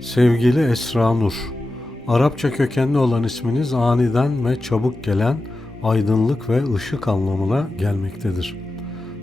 Sevgili Esra Nur, Arapça kökenli olan isminiz aniden ve çabuk gelen aydınlık ve ışık anlamına gelmektedir.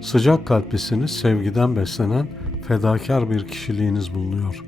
Sıcak kalplisiniz, sevgiden beslenen fedakar bir kişiliğiniz bulunuyor.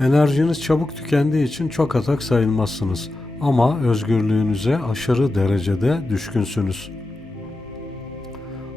Enerjiniz çabuk tükendiği için çok atak sayılmazsınız ama özgürlüğünüze aşırı derecede düşkünsünüz.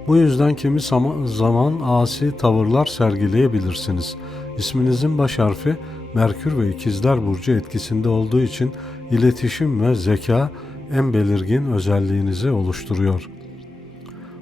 Bu yüzden kimi zaman asi tavırlar sergileyebilirsiniz. İsminizin baş harfi Merkür ve İkizler Burcu etkisinde olduğu için iletişim ve zeka en belirgin özelliğinizi oluşturuyor.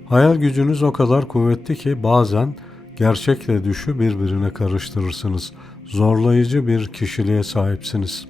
Hayal gücünüz o kadar kuvvetli ki bazen gerçekle düşü birbirine karıştırırsınız. Zorlayıcı bir kişiliğe sahipsiniz.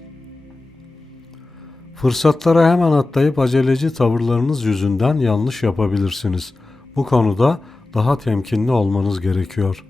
Fırsatlara hemen atlayıp aceleci tavırlarınız yüzünden yanlış yapabilirsiniz. Bu konuda daha temkinli olmanız gerekiyor.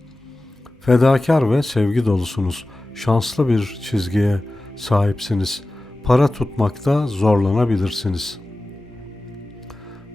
Fedakar ve sevgi dolusunuz. Şanslı bir çizgiye sahipsiniz. Para tutmakta zorlanabilirsiniz.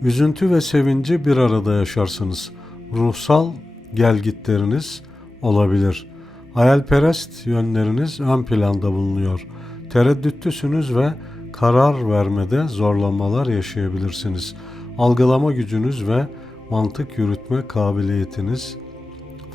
Üzüntü ve sevinci bir arada yaşarsınız. Ruhsal gelgitleriniz olabilir. Hayalperest yönleriniz ön planda bulunuyor. Tereddütlüsünüz ve karar vermede zorlanmalar yaşayabilirsiniz. Algılama gücünüz ve mantık yürütme kabiliyetiniz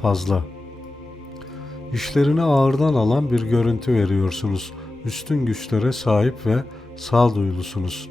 fazla. İşlerini ağırdan alan bir görüntü veriyorsunuz. Üstün güçlere sahip ve sağduyulusunuz.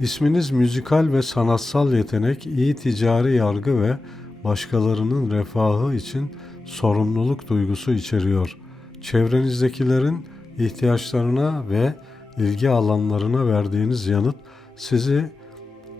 İsminiz müzikal ve sanatsal yetenek, iyi ticari yargı ve başkalarının refahı için sorumluluk duygusu içeriyor. Çevrenizdekilerin ihtiyaçlarına ve ilgi alanlarına verdiğiniz yanıt sizi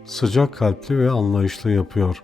sıcak kalpli ve anlayışlı yapıyor.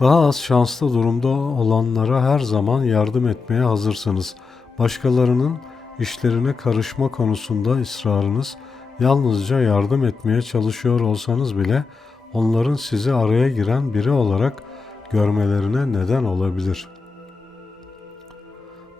Daha az şanslı durumda olanlara her zaman yardım etmeye hazırsınız. Başkalarının işlerine karışma konusunda ısrarınız yalnızca yardım etmeye çalışıyor olsanız bile onların sizi araya giren biri olarak görmelerine neden olabilir.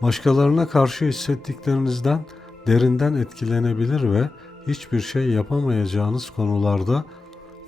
Başkalarına karşı hissettiklerinizden derinden etkilenebilir ve hiçbir şey yapamayacağınız konularda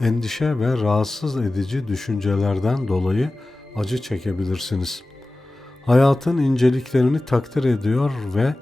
endişe ve rahatsız edici düşüncelerden dolayı acı çekebilirsiniz. Hayatın inceliklerini takdir ediyor ve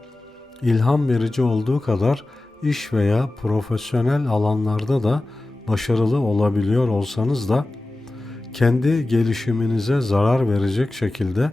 ilham verici olduğu kadar iş veya profesyonel alanlarda da başarılı olabiliyor olsanız da kendi gelişiminize zarar verecek şekilde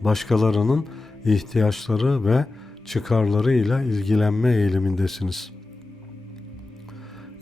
başkalarının ihtiyaçları ve çıkarlarıyla ilgilenme eğilimindesiniz.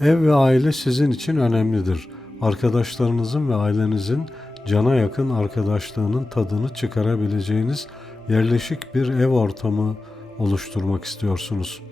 Ev ve aile sizin için önemlidir. Arkadaşlarınızın ve ailenizin cana yakın arkadaşlığının tadını çıkarabileceğiniz yerleşik bir ev ortamı oluşturmak istiyorsunuz.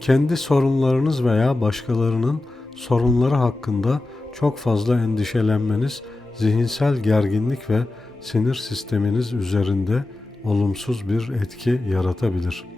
Kendi sorunlarınız veya başkalarının sorunları hakkında çok fazla endişelenmeniz zihinsel gerginlik ve sinir sisteminiz üzerinde olumsuz bir etki yaratabilir.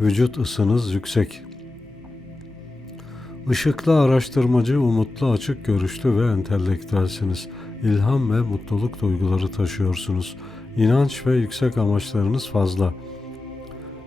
vücut ısınız yüksek. Işıklı araştırmacı, umutlu, açık görüşlü ve entelektüelsiniz. İlham ve mutluluk duyguları taşıyorsunuz. İnanç ve yüksek amaçlarınız fazla.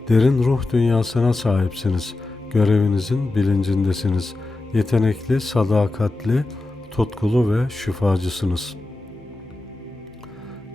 Derin ruh dünyasına sahipsiniz. Görevinizin bilincindesiniz. Yetenekli, sadakatli, tutkulu ve şifacısınız.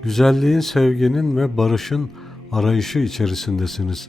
Güzelliğin, sevginin ve barışın arayışı içerisindesiniz.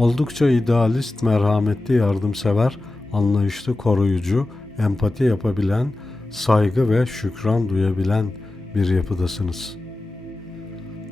Oldukça idealist, merhametli, yardımsever, anlayışlı, koruyucu, empati yapabilen, saygı ve şükran duyabilen bir yapıdasınız.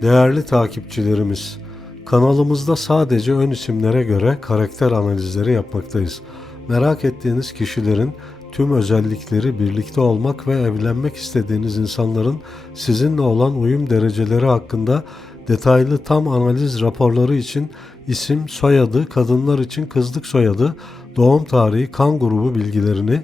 Değerli takipçilerimiz, Kanalımızda sadece ön isimlere göre karakter analizleri yapmaktayız. Merak ettiğiniz kişilerin tüm özellikleri, birlikte olmak ve evlenmek istediğiniz insanların sizinle olan uyum dereceleri hakkında detaylı tam analiz raporları için isim, soyadı, kadınlar için kızlık soyadı, doğum tarihi, kan grubu bilgilerini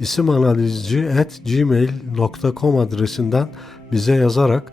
isimanalizci@gmail.com adresinden bize yazarak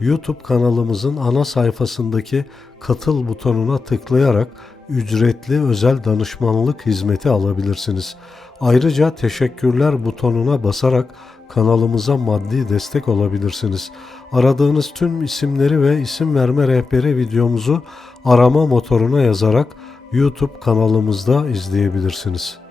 YouTube kanalımızın ana sayfasındaki katıl butonuna tıklayarak ücretli özel danışmanlık hizmeti alabilirsiniz. Ayrıca teşekkürler butonuna basarak kanalımıza maddi destek olabilirsiniz. Aradığınız tüm isimleri ve isim verme rehberi videomuzu arama motoruna yazarak YouTube kanalımızda izleyebilirsiniz.